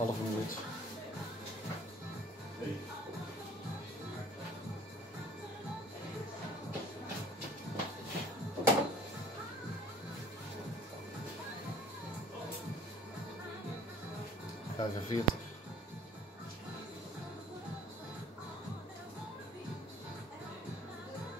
halve minuut. Vijfenveertig.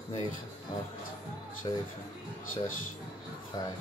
Negen, acht, zeven, zes, vijf,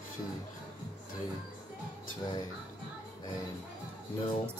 vier, drie, twee, No.